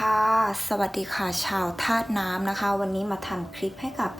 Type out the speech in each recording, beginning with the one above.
ค่ะ สวัสดีค่ะ ชาวธาตุน้ำนะคะ วันนี้มาทำคลิปให้กับ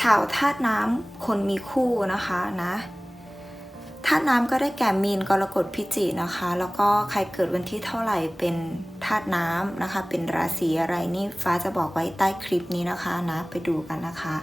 ชาวธาตุน้ำคนมีคู่นะคะนะธาตุน้ำก็ได้แก่มีนกรกฎพิจิกนะคะ แล้วก็ใครเกิดวันที่เท่าไหร่เป็นธาตุน้ำนะคะ เป็นราศีอะไรนี่ฟ้าจะบอกไว้ใต้คลิปนี้นะคะนะไปดูกันนะคะ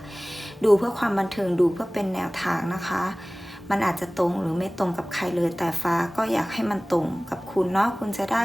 ดูเพื่อความบันเทิงดูเพื่อเป็นแนวทางนะคะ มันอาจจะตรงหรือไม่ตรงกับใครเลย แต่ฟ้าก็อยากให้มันตรงกับคุณเนาะคุณจะได้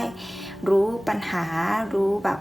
รู้ปัญหารู้แบบ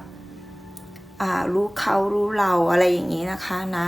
อ่ารู้เขารู้เราอะไรอย่างนี้นะคะนะ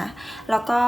แล้วก็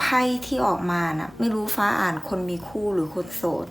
ไพ่ที่ออกมานะไม่รู้ฟ้าอ่านคนมีคู่หรือคนโสด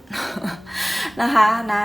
นะคะนะ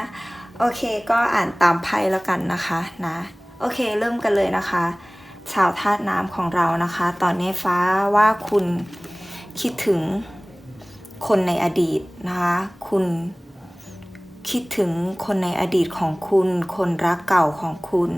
โอเคก็อ่านตามไพ่แล้วกันนะคะนะ โอเคเริ่มกันเลยนะคะ ชาวธาตุน้ำของเรานะคะ ตอนนี้ฟ้าว่าคุณคิดถึงคนในอดีตนะคะ คุณคิดถึงคนในอดีตของคุณ คนรักเก่าของคุณ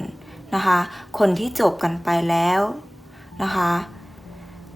นะคะ คนที่จบกันไปแล้วนะคะ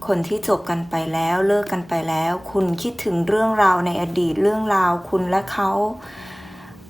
คนที่จบกันไปแล้วเลิกกันไปแล้ว คุณคิดถึงเรื่องราวในอดีตเรื่องราวคุณและเขา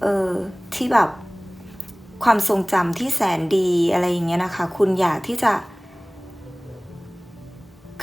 เออที่แบบ ความทรงจำที่แสนดีอะไรอย่างเงี้ยนะคะ คุณอยากที่จะ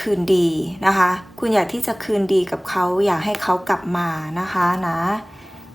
คืนดีนะคะ คุณอยากที่จะคืนดีกับเขาอยากให้เขากลับมานะคะนะ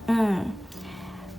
อืม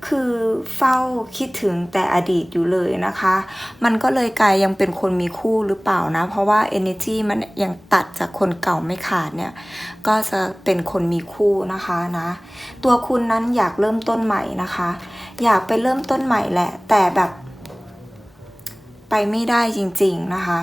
คือเฝ้าคิดถึงแต่อดีตอยู่เลยนะคะ มันก็เลยกลายยังเป็นคนมีคู่หรือเปล่านะ เพราะว่า energy มันยังตัดจากคนเก่าไม่ขาดเนี่ย ก็จะเป็นคนมีคู่นะคะนะ ตัวคุณนั้นอยากเริ่มต้นใหม่นะคะ อยากไปเริ่มต้นใหม่แหละ แต่แบบ ไปไม่ได้จริงๆนะคะ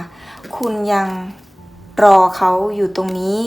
คุณยังรอเขาอยู่ตรงนี้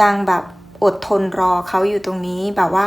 ยังแบบอดทนรอเขาอยู่ตรงนี้แบบว่า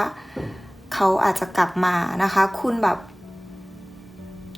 เขาอาจจะกลับมานะคะ คุณแบบ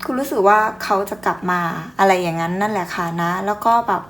คุณรู้สึกว่าเขาจะกลับมาอะไรอย่างนั้นนั่นแหละค่ะนะ แล้วก็แบบ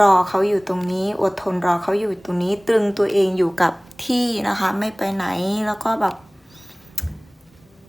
รอเขาอยู่ตรงนี้อดทนรอเขาอยู่ตรงนี้ ตรึงตัวเองอยู่กับที่นะคะ ไม่ไปไหนแล้วก็แบบ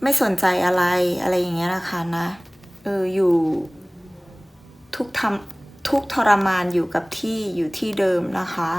ไม่สนใจอะไรอะไรอย่างเงี้ยนะคะนะเอออยู่ทุกทำทุกทรมานอยู่กับที่อยู่ที่เดิมนะคะ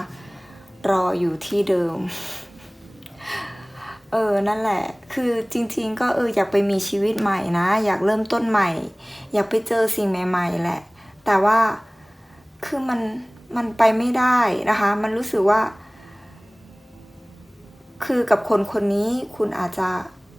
รออยู่ที่เดิม เออ นั่นแหละ คือจริง ๆ ก็เอออยากไปมีชีวิตใหม่นะ อยากเริ่มต้นใหม่ อยากไปเจอสิ่งใหม่ ๆ แหละ แต่ว่าคือมันมันไปไม่ได้นะคะ มันรู้สึกว่า คือกับคนคนนี้คุณอาจจะ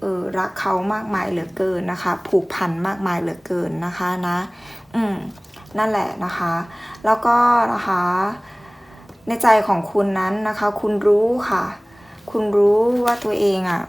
เออรักเขามากมายเหลือเกินนะคะ ผูกพันมากมายเหลือเกินนะคะนะ อืม นั่นแหละนะคะ แล้วก็นะคะ ในใจของคุณนั้นนะคะ คุณรู้ค่ะ คุณรู้ว่าตัวเองอะ่ะ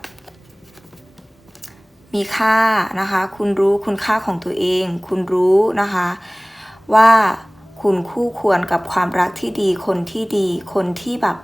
มีค่านะคะ คุณรู้คุณค่าของตัวเอง คุณรู้นะคะ ว่าคุณคู่ควรกับความรักที่ดี คนที่ดี คนที่แบบ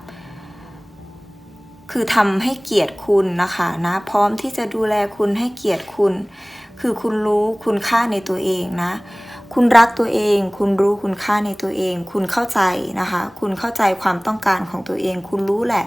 คือทำให้เกียรติคุณนะคะนะ พร้อมที่จะดูแลคุณให้เกียรติคุณ คือคุณรู้คุณค่าในตัวเองนะ คุณรักตัวเอง คุณรู้คุณค่าในตัวเอง คุณเข้าใจนะคะ คุณเข้าใจความต้องการของตัวเอง คุณรู้แหละ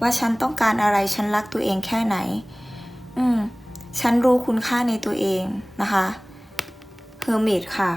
ว่าฉันต้องการอะไร ฉันรักตัวเองแค่ไหน อืม ฉันรู้คุณค่าในตัวเองนะคะเฮอร์มิตค่ะ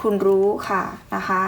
คุณรู้ค่ะนะคะ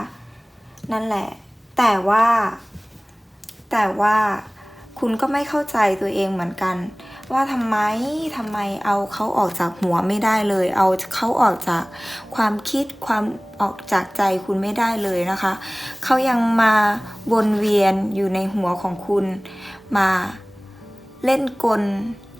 นั่นแหละ แต่ว่า แต่ว่าคุณก็ไม่เข้าใจตัวเองเหมือนกัน ว่าทำไมทำไมเอาเขาออกจากหัวไม่ได้เลย เอาเขาออกจากความคิดความออกจากใจคุณไม่ได้เลยนะคะ เขายังมาวนเวียนอยู่ในหัวของคุณ มาเล่นกล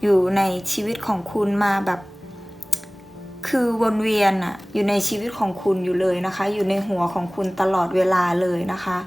อยู่ในชีวิตของคุณมาแบบ คือวนเวียนอะอยู่ในชีวิตของคุณอยู่เลยนะคะ อยู่ในหัวของคุณตลอดเวลาเลยนะคะ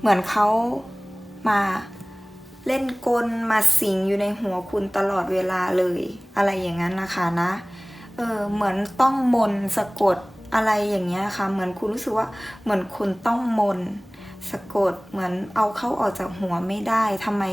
เหมือนเขามา เล่นกลมาสิงอยู่ในหัวคุณตลอดเวลาเลย อะไรอย่างนั้นนะคะนะ เออเหมือนต้องมนสะกดอะไรอย่างเงี้ยค่ะ เหมือนคุณรู้สึกว่าเหมือนคุณต้องมนสะกดเหมือนเอาเขาออกจากหัวไม่ได้ทำไม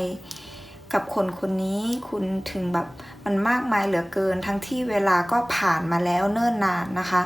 กับคนคนนี้คุณถึงแบบมันมากมายเหลือเกิน ทั้งที่เวลาก็ผ่านมาแล้วเนิ่นนานนะคะ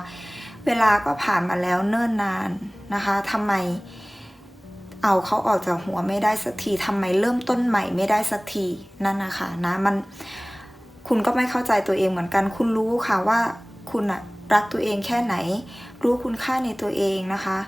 เวลาก็ผ่านมาแล้วเนิ่นนานนะคะทำไม เอาเขาออกจากหัวไม่ได้สักทีทำไมเริ่มต้นใหม่ไม่ได้สักทีนั่นนะคะนะมันคุณก็ไม่เข้าใจตัวเองเหมือนกัน คุณรู้ค่ะว่าคุณอะรักตัวเองแค่ไหน รู้คุณค่าในตัวเองนะคะ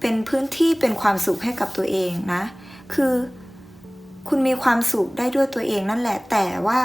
เป็นพื้นที่เป็นความสุขให้กับตัวเองนะ คือคุณมีความสุขได้ด้วยตัวเองนั่นแหละแต่ว่า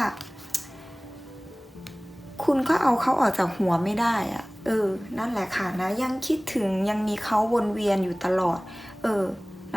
คุณก็เอาเขาออกจากหัวไม่ได้อะเออ นั่นแหละค่ะนะ ยังคิดถึงยังมีเขาวนเวียนอยู่ตลอด เออ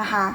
นะคะ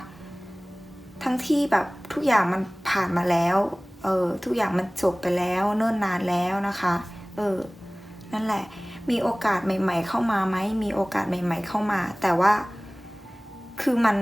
ทั้งที่แบบทุกอย่างมันผ่านมาแล้ว เออ ทุกอย่างมันจบไปแล้วเนิ่นนานแล้วนะคะ เออ นั่นแหละ มีโอกาสใหม่ ๆ เข้ามาไหม มีโอกาสใหม่ ๆ เข้ามา แต่ว่า คือมัน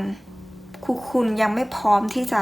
คุณคุณยังไม่พร้อมที่จะ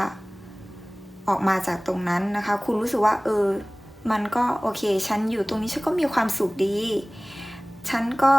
ออกมาจากตรงนั้นนะคะ คุณรู้สึกว่า เออ มันก็โอเค ฉันอยู่ตรงนี้ฉันก็มีความสุขดี ฉันก็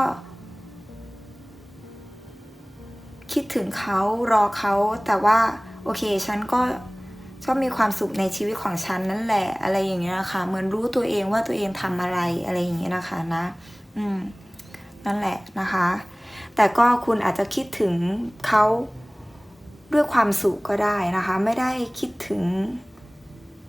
คิดถึงเขารอเขาแต่ว่าโอเค ฉันก็ก็มีความสุขในชีวิตของฉันนั่นแหละ อะไรอย่างเงี้ยนะคะ เหมือนรู้ตัวเองว่าตัวเองทำอะไรอะไรอย่างเงี้ยนะคะนะ อืม นั่นแหละนะคะ แต่ก็คุณอาจจะคิดถึงเขาด้วยความสุขก็ได้นะคะ ไม่ได้คิดถึง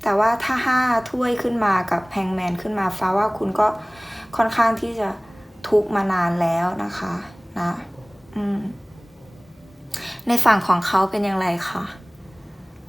แต่ว่าถ้าห้าถ้วยขึ้นมากับแพงแมนขึ้นมาฟ้าว่าคุณก็ค่อนข้างที่จะทุกมานานแล้วนะคะนะอืมในฝั่งของเขาเป็นอย่างไรคะ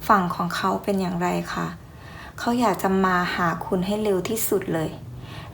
ฝั่งของเขาเป็นอย่างไรคะเขาอยากจะมาหาคุณให้เร็วที่สุดเลย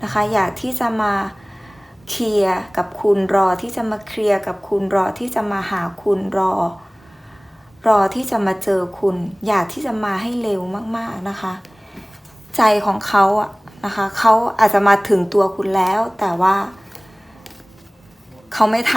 นะคะ อยากที่จะมาเคลียร์กับคุณรอที่จะมาเคลียร์กับคุณรอที่จะมาหาคุณรอ รอที่จะมาเจอคุณ อยากที่จะมาให้เร็วมากๆนะคะ ใจของเขาอะนะคะเขาอาจจะมาถึงตัวคุณแล้ว แต่ว่าเขาไม่ท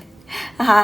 ำนะคะ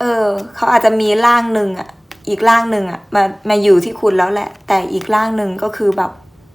เออเขาอาจจะมีร่างหนึ่งอะอีกร่างหนึ่งอะมามาอยู่ที่คุณแล้วแหละ แต่อีกร่างหนึ่งก็คือแบบ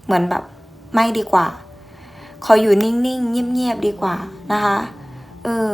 เหมือนแบบไม่ดีกว่า ขออยู่นิ่งๆเงียบๆดีกว่านะคะ เออ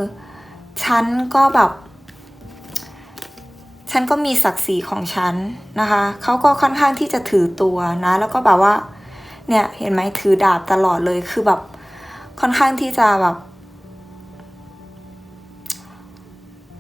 ฉันก็แบบ ฉันก็มีศักดิ์ศรีของฉันนะคะเขาก็ค่อนข้างที่จะถือตัวนะ แล้วก็แบบว่าเนี่ยเห็นไหมถือดาบตลอดเลยคือแบบค่อนข้างที่จะแบบ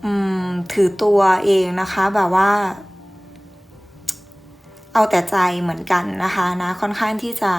อืมถือตัวเองนะคะ แบบว่า เอาแต่ใจเหมือนกันนะคะนะค่อนข้างที่จะ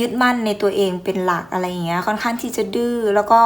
ยึดมั่นในตัวเองเป็นหลักอะไรอย่างเงี้ยค่อนข้างที่จะดื้อแล้วก็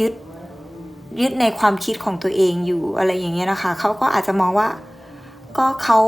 ยึด ยึดในความคิดของตัวเองอยู่อะไรอย่างเงี้ยนะคะเขาก็อาจจะมองว่าก็เขา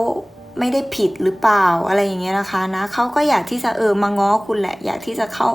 ไม่ได้ผิดหรือเปล่าอะไรอย่างเงี้ยนะคะนะเขาก็อยากที่จะเออมาง้อคุณแหละ อยากที่จะเข้า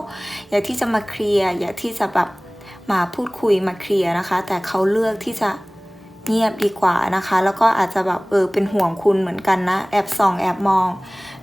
อยากที่จะมาเคลียร์อยากที่จะแบบมาพูดคุยมาเคลียร์นะคะ แต่เขาเลือกที่จะเงียบดีกว่านะคะ แล้วก็อาจจะแบบเออเป็นห่วงคุณเหมือนกันนะ แอบส่องแอบมอง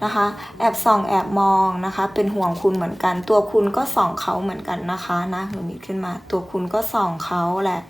นะคะ แอบส่องแอบมองนะคะ เป็นห่วงคุณเหมือนกัน ตัวคุณก็ส่องเขาเหมือนกันนะคะนะหนูมีขึ้นมา ตัวคุณก็ส่องเขาแหละ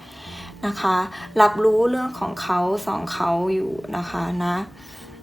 นะคะ รับรู้เรื่องของเขาส่องเขาอยู่นะคะนะ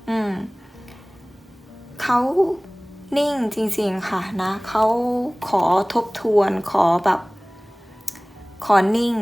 อืมเขานิ่งจริงๆค่ะนะเขาขอทบทวนขอแบบ ขอนิ่ง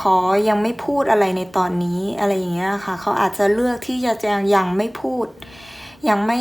ขอยังไม่พูดอะไรในตอนนี้อะไรอย่างเงี้ยค่ะเขาอาจจะเลือกที่จะยังยังไม่พูด ยังไม่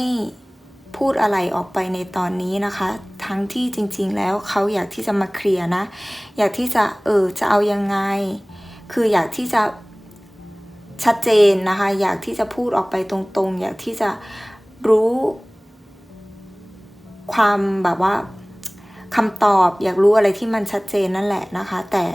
พูดอะไรออกไปในตอนนี้นะคะ ทั้งที่จริง ๆ แล้วเขาอยากที่จะมาเคลียร์นะ อยากที่จะเออจะเอายังไง คืออยากที่จะชัดเจนนะคะ อยากที่จะพูดออกไปตรงๆ อยากที่จะรู้ ความแบบว่าคำตอบ อยากรู้อะไรที่มันชัดเจนนั่นแหละนะคะ แต่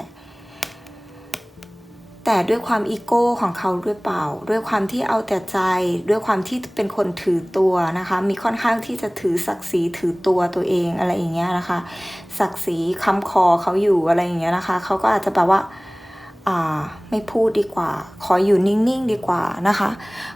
แต่ด้วยความอีโก้ของเขาด้วยเปล่า ด้วยความที่เอาแต่ใจ ด้วยความที่เป็นคนถือตัวนะคะ มีค่อนข้างที่จะถือศักดิ์ศรีถือตัวตัวเองอะไรอย่างเงี้ยนะคะ ศักดิ์ศรีคำคอเขาอยู่อะไรอย่างเงี้ยนะคะ เขาก็อาจจะแบบว่าอ่าไม่พูดดีกว่า ขออยู่นิ่งๆดีกว่านะคะ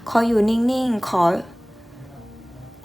ขออยู่นิ่งๆ ขอ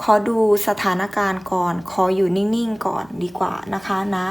ขอดูสถานการณ์ก่อน ขออยู่นิ่งๆก่อนดีกว่านะคะนะ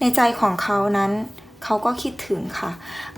ในใจของเขานั้น เขาก็คิดถึงค่ะ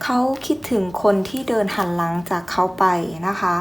เขาคิดถึงคนที่เดินหันหลังจากเขาไปนะคะ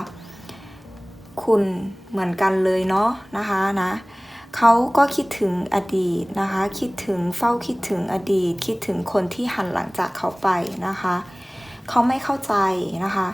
คุณเหมือนกันเลยเนาะนะคะนะเขาก็คิดถึงอดีตนะคะ คิดถึงเฝ้าคิดถึงอดีต คิดถึงคนที่หันหลังจากเขาไปนะคะ เขาไม่เข้าใจนะคะ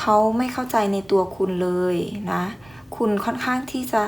เขาไม่เข้าใจในตัวคุณเลยนะ คุณค่อนข้างที่จะ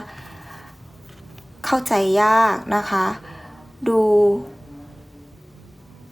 เข้าใจยากนะคะ ดู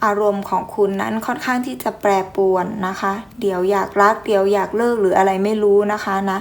อารมณ์ของคุณนั้นค่อนข้างที่จะแปรปรวนนะคะ เดี๋ยวอยากรัก เดี๋ยวอยากเลิกหรืออะไรไม่รู้นะคะนะ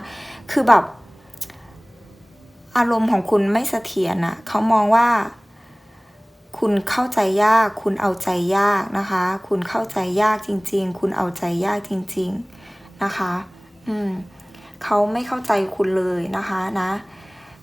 คือแบบ อารมณ์ของคุณไม่เสถียรนะเขามองว่า คุณเข้าใจยาก คุณเอาใจยากนะคะ คุณเข้าใจยากจริง ๆ คุณเอาใจยากจริง ๆนะคะ อืมเขาไม่เข้าใจคุณเลยนะคะนะ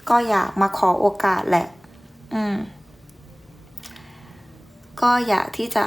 ก็อยากมาขอโอกาสแหละ อืม ก็อยากที่จะ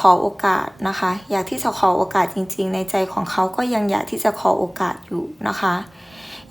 ขอโอกาสนะคะ อยากที่จะขอโอกาสจริง ๆ ในใจของเขาก็ยังอยากที่จะขอโอกาสอยู่นะคะ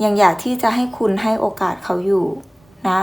ยังอยากที่จะให้คุณให้โอกาสเขาอยู่นะ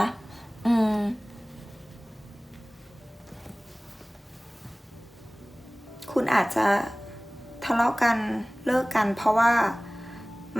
อืมคุณอาจจะทะเลาะกันเลิกกัน เพราะว่า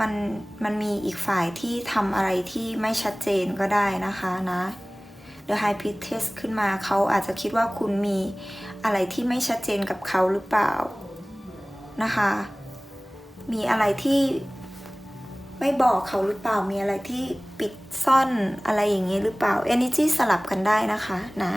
มันมันมีอีกฝ่ายที่ทำอะไรที่ไม่ชัดเจนก็ได้นะคะนะ The High Priestess ขึ้นมาเขาอาจจะคิดว่าคุณมีอะไรที่ไม่ชัดเจนกับเขาหรือเปล่านะคะ มีอะไรที่ไม่บอกเขาหรือเปล่า มีอะไรที่ปิดซ่อนอะไรอย่างนี้หรือเปล่า Energy สลับกันได้นะคะนะ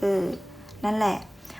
เออ นั่นแหละ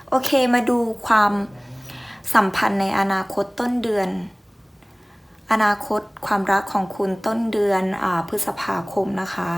โอเคมาดูความสัมพันธ์ในอนาคตต้นเดือน อนาคตความรักของคุณต้นเดือนอาพฤษภาคมนะคะ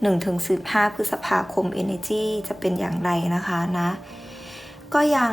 1ถึง15 พฤษภาคม Energy จะเป็นอย่างไรนะคะนะ ก็ยัง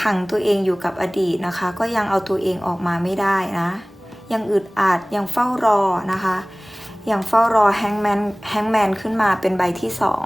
ขังตัวเองอยู่กับอดีตนะคะ ก็ยังเอาตัวเองออกมาไม่ได้นะ ยังอึดอัดยังเฝ้ารอนะคะ ยังเฝ้ารอแฮงแมนแฮงแมนขึ้นมาเป็นใบที่สอง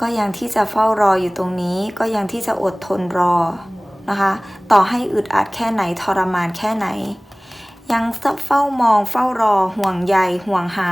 ก็ยังที่จะเฝ้ารออยู่ตรงนี้ ก็ยังที่จะอดทนรอนะคะ ต่อให้อึดอัดแค่ไหนทรมานแค่ไหน ยังเฝ้ามองเฝ้ารอห่วงใยห่วงหา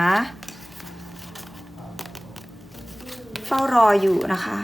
เฝ้ารออยู่นะคะ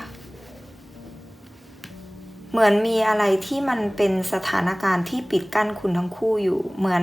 เหมือนมีอะไรที่มันเป็นสถานการณ์ที่ปิดกั้นคุณทั้งคู่อยู่ เหมือน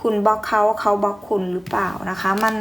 คุณบล็อกเขาเขาบล็อกคุณหรือเปล่านะคะ มัน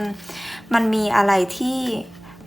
มันมีอะไรที่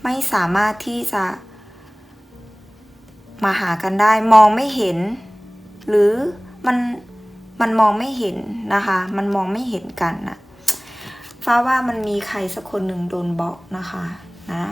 ไม่สามารถที่จะ มาหากันได้มองไม่เห็น หรือมัน มันมองไม่เห็นนะคะ มันมองไม่เห็นกันนะฟ้าว่ามันมีใครสักคนหนึ่งโดนบล็อกนะคะนะ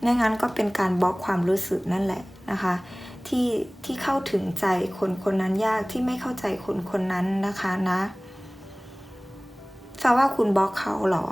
ไม่งั้นก็เป็นการบล็อกความรู้สึกนั่นแหละนะคะที่ที่เข้าถึงใจคนคนนั้นยากที่ไม่เข้าใจคนคนนั้นนะคะนะฟ้าว่าคุณบล็อกเขาเหรอ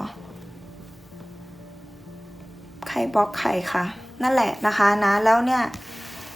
ใครบล็อกใครคะนั่นแหละนะคะนะแล้วเนี่ย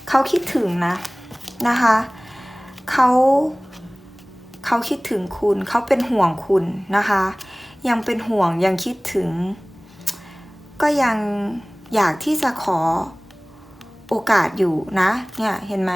เขาคิดถึงนะนะคะเขา เขาคิดถึงคุณ เขาเป็นห่วงคุณนะคะ ยังเป็นห่วงยังคิดถึง ก็ยังอยากที่จะขอโอกาสอยู่นะ เนี่ยเห็นไหม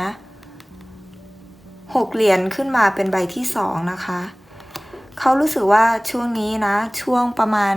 หกเหรียญขึ้นมาเป็นใบที่สองนะคะ เขารู้สึกว่าช่วงนี้นะ ช่วงประมาณ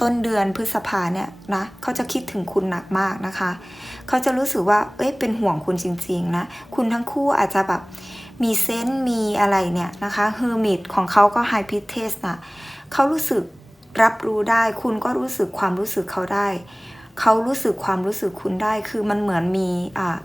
ต้นเดือนพฤษภาเนี่ยนะ เขาจะคิดถึงคุณหนักมากนะคะ เขาจะรู้สึกว่า เอ้ย เป็นห่วงคุณจริงๆนะ คุณทั้งคู่อาจจะแบบมีเซนต์มีอะไรเนี่ยนะคะเฮอร์มิตของเขาก็ไฮพิเทสนะเขารู้สึกรับรู้ได้ คุณก็รู้สึกความรู้สึกเขาได้ เขารู้สึกความรู้สึกคุณได้ คือมันเหมือนมีอ่า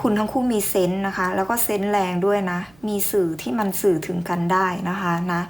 คุณทั้งคู่มีเซนต์นะคะ แล้วก็เซนต์แรงด้วยนะ มีสื่อที่มันสื่อถึงกันได้นะคะนะ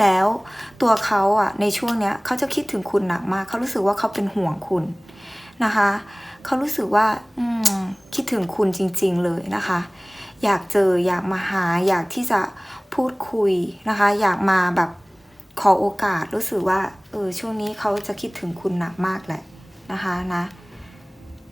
แล้วตัวเขาอะในช่วงเนี้ยเขาจะคิดถึงคุณหนักมาก เขารู้สึกว่าเขาเป็นห่วงคุณนะคะ เขารู้สึกว่าคิดถึงคุณจริง ๆ เลยนะคะ อยากเจออยากมาหาอยากที่จะพูดคุยนะคะ อยากมาแบบขอโอกาสรู้สึกว่าเออช่วงนี้เขาจะคิดถึงคุณหนักมากแหละนะคะนะ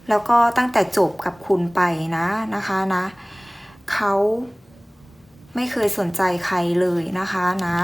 แล้วก็ตั้งแต่จบกับคุณไปนะนะคะนะเขาไม่เคยสนใจใครเลยนะคะนะ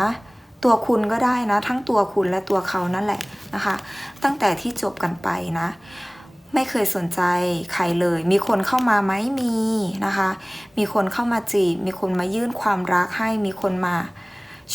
ตัวคุณก็ได้นะ ทั้งตัวคุณและตัวเขานั่นแหละนะคะ ตั้งแต่ที่จบกันไปนะ ไม่เคยสนใจใครเลย มีคนเข้ามาไหมมีนะคะ มีคนเข้ามาจีบ มีคนมายื่นความรักให้ มีคนมา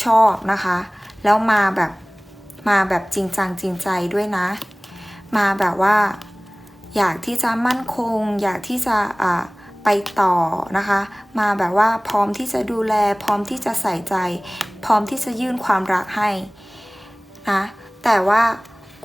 ชอบนะคะ แล้วมาแบบมาแบบจริงจังจริงใจด้วยนะ มาแบบว่า อยากที่จะมั่นคง อยากที่จะอ่าไปต่อนะคะ มาแบบว่าพร้อมที่จะดูแล พร้อมที่จะใส่ใจ พร้อมที่จะยื่นความรักให้นะ แต่ว่า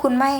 คุณไม่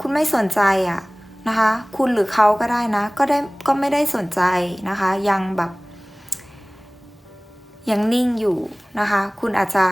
คุณไม่สนใจอะนะคะ คุณหรือเขาก็ได้นะ ก็ได้ก็ไม่ได้สนใจนะคะ ยังแบบ ยังนิ่งอยู่นะคะ คุณอาจจะ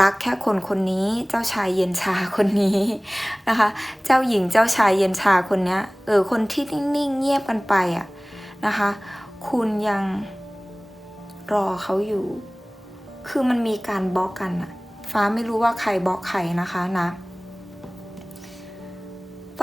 รักแค่คนคนนี้ เจ้าชายเย็นชาคนนี้นะคะ เจ้าหญิงเจ้าชายเย็นชาคนเนี้ยเออคนที่นิ่งๆเงียบกันไปอะนะคะ คุณยังรอเขาอยู่ คือมันมีการบล็อกกันอะฟ้าไม่รู้ว่าใครบล็อกใครนะคะนะ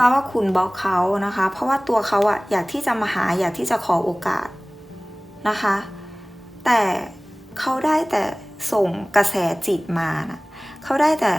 ฟ้าว่าคุณบล็อกเขานะคะ เพราะว่าตัวเขาอะอยากที่จะมาหาอยากที่จะขอโอกาสนะคะ แต่เขาได้แต่ส่งกระแสจิตมานะเขาได้แต่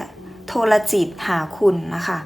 โทรจิตหาคุณนะคะ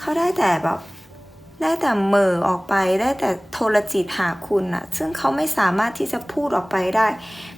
เขาได้แต่แบบได้แต่เม่อออกไปได้แต่โทรจิตหาคุณนะซึ่งเขาไม่สามารถที่จะพูดออกไปได้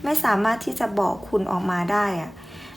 ไม่สามารถที่จะบอกคุณออกมาได้อะ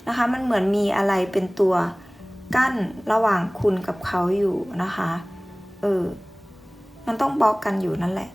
นะคะ มันเหมือนมีอะไรเป็นตัว กั้นระหว่างคุณกับเขาอยู่นะคะ เออ มันต้องบล็อกกันอยู่นั่นแหละ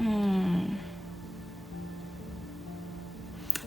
อืม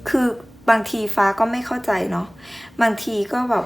คือบางทีฟ้าก็ไม่เข้าใจเนาะ บางทีก็แบบ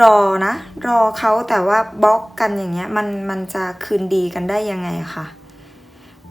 รอนะ รอเขาแต่ว่าบล็อกกันอย่างเงี้ย มันมันจะคืนดีกันได้ยังไงคะ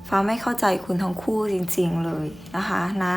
ฟ้าไม่เข้าใจคุณทั้งคู่จริง ๆเลยนะคะ นะ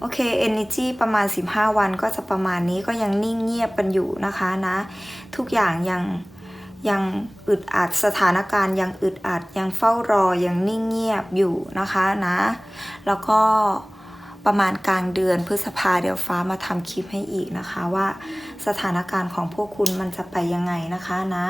โอเค energy ประมาณ 15 วันก็จะประมาณนี้ก็ยังนิ่งเงียบกันอยู่นะคะนะ ทุกอย่างยังยังอึดอัดสถานการณ์ยังอึดอัดยังเฝ้ารอยังนิ่งเงียบอยู่นะคะนะ แล้วก็ประมาณกลางเดือนพฤษภาเดี๋ยวฟ้ามาทำคลิปให้อีกนะคะว่าสถานการณ์ของพวกคุณมันจะไปยังไงนะคะนะ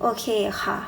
โอเคค่ะ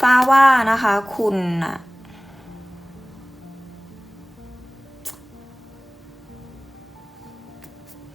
ฟ้าว่านะคะคุณน่ะ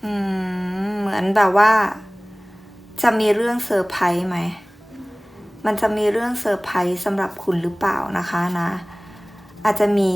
อืม เหมือนแบบว่า จะมีเรื่องเซอร์ไพรส์ไหม มันจะมีเรื่องเซอร์ไพรส์สำหรับคุณหรือเปล่านะคะนะ อาจจะมี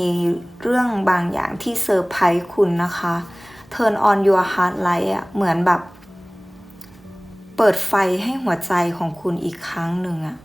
เรื่องบางอย่างที่เซอร์ไพรส์คุณนะคะ Turn on your heart light อะเหมือนแบบ เปิดไฟให้หัวใจของคุณอีกครั้งหนึ่งอะ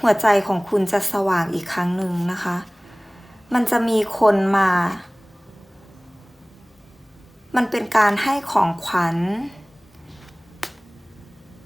หัวใจของคุณจะสว่างอีกครั้งหนึ่งนะคะ มันจะมีคนมา มันเป็นการให้ของขวัญ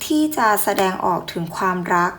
ที่จะแสดงออกถึงความรัก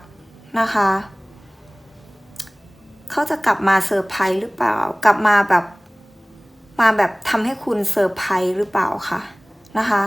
นะคะ เขาจะกลับมาเซอร์ไพรส์หรือเปล่า กลับมาแบบมาแบบทำให้คุณเซอร์ไพรส์หรือเปล่าคะนะคะ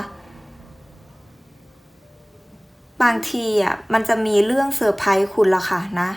บางทีอะมันจะมีเรื่องเซอร์ไพรส์คุณละค่ะนะ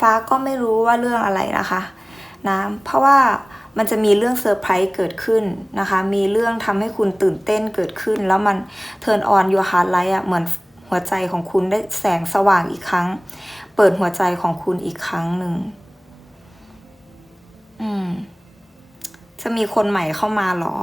ฟ้าก็ไม่รู้ว่าเรื่องอะไรนะคะนะเพราะว่า มันจะมีเรื่องเซอร์ไพรส์เกิดขึ้นนะคะ มีเรื่องทำให้คุณตื่นเต้นเกิดขึ้น แล้วมัน turn on your heart light อะเหมือนหัวใจของคุณได้แสงสว่างอีกครั้ง เปิดหัวใจของคุณอีกครั้งหนึ่งอืม จะมีคนใหม่เข้ามาเหรอ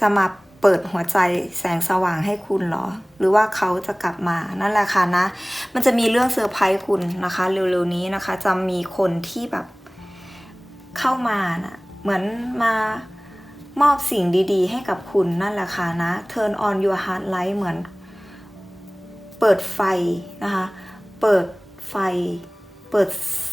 จะมาเปิดหัวใจแสงสว่างให้คุณเหรอ หรือว่าเขาจะกลับมานั่นแหละค่ะนะ มันจะมีเรื่องเซอร์ไพรส์คุณนะคะ เร็วๆนี้นะคะ จะมีคนที่แบบเข้ามานะ เหมือนมามอบสิ่งดีๆ ให้กับคุณนั่นแหละค่ะนะ turn on your heart light เหมือน เปิดไฟนะคะ เปิดไฟ เปิด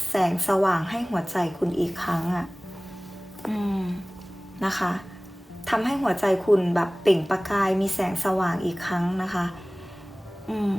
แสงสว่างให้หัวใจคุณอีกครั้งอะ่ะ อืม นะคะทำให้หัวใจคุณแบบเปล่งประกายมีแสงสว่างอีกครั้งนะคะ อืม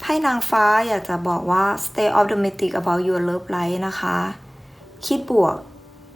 ไพ่นางฟ้าอยากจะบอกว่า stay optimistic about your love life นะคะ คิดบวก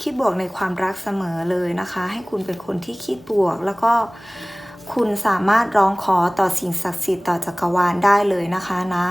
คิดบวกในความรักเสมอเลยนะคะ ให้คุณเป็นคนที่คิดบวก แล้วก็คุณสามารถร้องขอต่อสิ่งศักดิ์สิทธิ์ต่อจักรวาลได้เลยนะคะนะ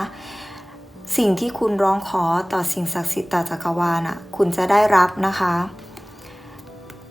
สิ่งที่คุณร้องขอต่อสิ่งศักดิ์สิทธิ์ต่อจักรวาลอะ คุณจะได้รับนะคะ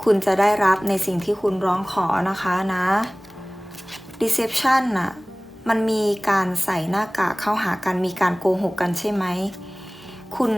คุณจะได้รับในสิ่งที่คุณร้องขอนะคะนะ deception น่ะมันมีการใส่หน้ากากเข้าหากันมีการโกหกกันใช่ไหม คุณ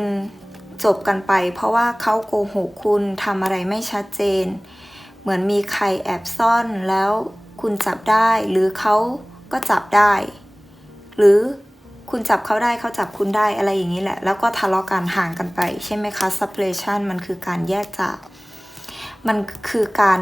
จบกันไป เพราะว่าเขาโกหกคุณทำอะไรไม่ชัดเจน เหมือนมีใครแอบซ่อนแล้วคุณจับได้ หรือเขาก็จับได้ หรือคุณจับเขาได้เขาจับคุณได้อะไรอย่างนี้แหละ แล้วก็ทะเลาะกันห่างกันไป ใช่ไหมคะ separation มันคือการแยกจาก มันคือการ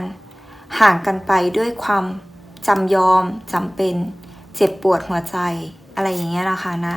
ห่างกันไปด้วยความจำยอมจำเป็นเจ็บปวดหัวใจอะไรอย่างเงี้ยนะคะนะ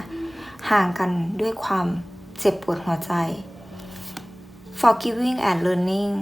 ห่างกันด้วยความ เจ็บปวดหัวใจ forgiving and learning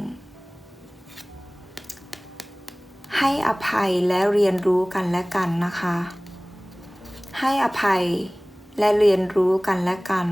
ให้อภัยและเรียนรู้กันและกันนะคะ ให้อภัยและเรียนรู้กันและกัน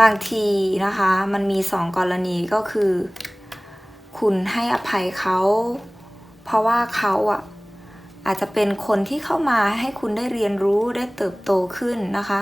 บางทีนะคะ มันมีสองกรณีก็คือ คุณให้อภัยเขา เพราะว่าเขาอะ อาจจะเป็นคนที่เข้ามาให้คุณได้เรียนรู้ได้เติบโตขึ้นนะคะ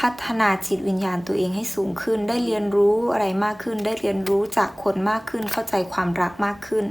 พัฒนาจิตวิญญาณตัวเองให้สูงขึ้น ได้เรียนรู้อะไรมากขึ้น ได้เรียนรู้จากคนมากขึ้น เข้าใจความรักมากขึ้น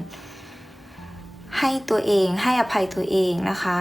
ให้ตัวเองให้อภัยตัวเองนะคะ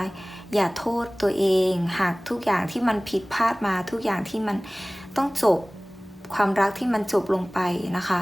อย่าโทษตัวเอง หากทุกอย่างที่มันผิดพลาดมาทุกอย่างที่มันต้องจบความรักที่มันจบลงไปนะคะ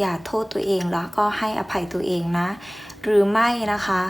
อย่าโทษตัวเองแล้วก็ให้อภัยตัวเองนะ หรือไม่นะคะ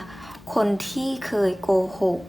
คนที่เคยโกหก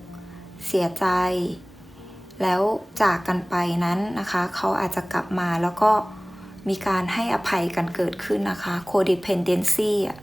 เสียใจ แล้วจากกันไปนั้นนะคะ เขาอาจจะกลับมาแล้วก็มีการให้อภัยกันเกิดขึ้นนะคะ codependency อ่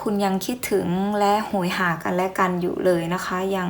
คุณยังคิดถึงและโหยหากันและกันอยู่เลยนะคะ ยัง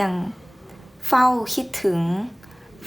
ยังเฝ้าคิดถึง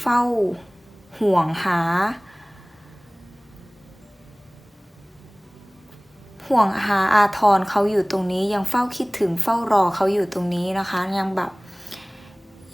เฝ้าห่วงหา ห่วงหาอาทรเขาอยู่ตรงนี้ ยังเฝ้าคิดถึงเฝ้ารอเขาอยู่ตรงนี้นะคะ ยังแบบ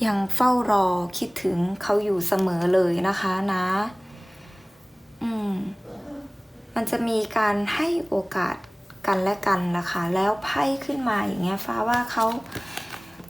ยังเฝ้ารอคิดถึงเขาอยู่เสมอเลยนะคะนะ อืม มันจะมีการให้โอกาสกันและกันนะคะ แล้วไพ่ขึ้นมาอย่างเงี้ย ฟ้าว่าเขา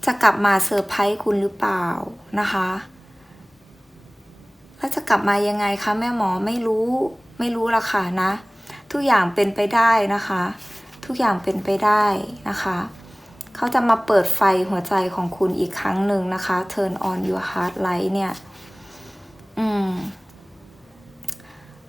จะกลับมาเซอร์ไพรส์คุณหรือเปล่านะคะแล้วจะกลับมายังไงคะแม่หมอไม่รู้ ไม่รู้ละค่ะนะ ทุกอย่างเป็นไปได้นะคะ ทุกอย่างเป็นไปได้นะคะ เขาจะมาเปิดไฟหัวใจของคุณอีกครั้งหนึ่งนะคะ turn on your heart light เนี่ย อืม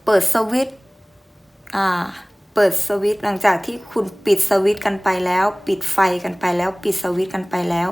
เปิดสวิตช์อ่า เปิดสวิตช์หลังจากที่คุณปิดสวิตช์กันไปแล้ว ปิดไฟกันไปแล้ว ปิดสวิตช์กันไปแล้ว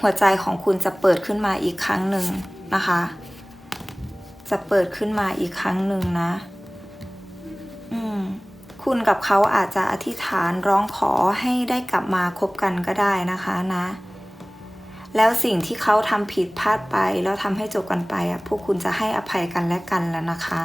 หัวใจของคุณจะเปิดขึ้นมาอีกครั้งหนึ่งนะคะ จะเปิดขึ้นมาอีกครั้งหนึ่งนะ คุณกับเขาอาจจะอธิษฐานร้องขอให้ได้กลับมาคบกันก็ได้นะคะนะ แล้วสิ่งที่เขาทำผิดพลาดไป แล้วทำให้จบกันไปอะพวกคุณจะให้อภัยกันและกันแล้วนะคะ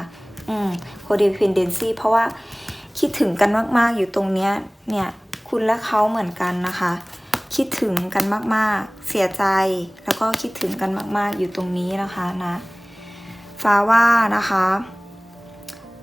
อืม codependency เพราะว่าคิดถึงกันมาก ๆ อยู่ตรงเนี้ย เนี่ย คุณและเขาเหมือนกันนะคะ คิดถึงกันมาก ๆ เสียใจ แล้วก็คิดถึงกันมาก ๆ อยู่ตรงนี้นะคะนะ ฟ้าว่านะคะ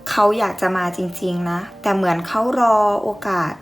เขาอยากจะมาจริง ๆ นะ แต่เหมือนเขารอโอกาส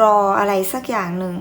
รออะไรสักอย่างหนึ่ง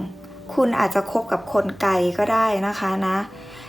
คุณอาจจะคบกับคนไกลก็ได้นะคะนะ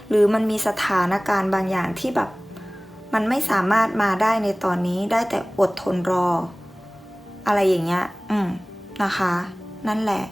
หรือมันมีสถานการณ์บางอย่างที่แบบ มันไม่สามารถมาได้ในตอนนี้ได้แต่อดทนรอ อะไรอย่างเงี้ย อืม นะคะ นั่นแหละ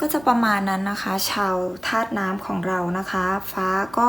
ก็จะประมาณนั้นนะคะ ชาวธาตุน้ำของเรานะคะ ฟ้าก็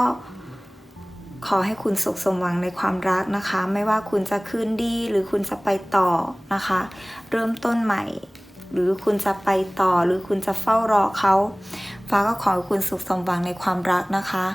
ขอให้คุณสุขสมหวังในความรักนะคะ ไม่ว่าคุณจะคืนดีหรือคุณจะไปต่อนะคะ เริ่มต้นใหม่ หรือคุณจะไปต่อหรือคุณจะเฝ้ารอเขาฟ้าก็ขอให้คุณสุขสมหวังในความรักนะคะ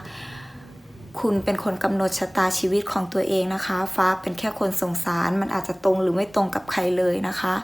คุณเป็นคนกำหนดชะตาชีวิตของตัวเองนะคะ ฟ้าเป็นแค่คนสงสาร มันอาจจะตรงหรือไม่ตรงกับใครเลยนะคะ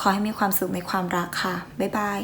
ขอให้มีความสุขในความรักค่ะบ๊ายบาย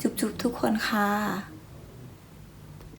จุ๊บๆทุกคนค่ะ